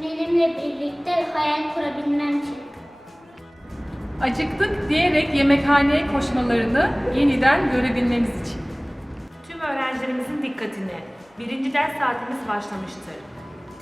Öğretmenimle birlikte hayal kurabilmem için. Acıktık diyerek yemekhaneye koşmalarını yeniden görebilmemiz için. Tüm öğrencilerimizin dikkatini. Birinci ders saatimiz başlamıştır.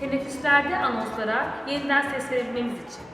Teneffüslerde anonslara yeniden ses verebilmemiz için.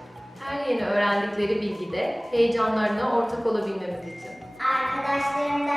Her yeni öğrendikleri bilgide heyecanlarına ortak olabilmemiz için. Arkadaşlarımdan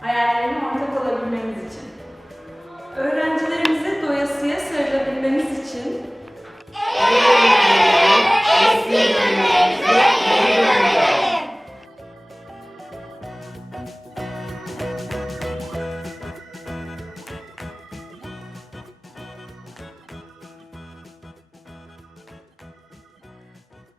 Hayallerine ortak olabilmemiz için.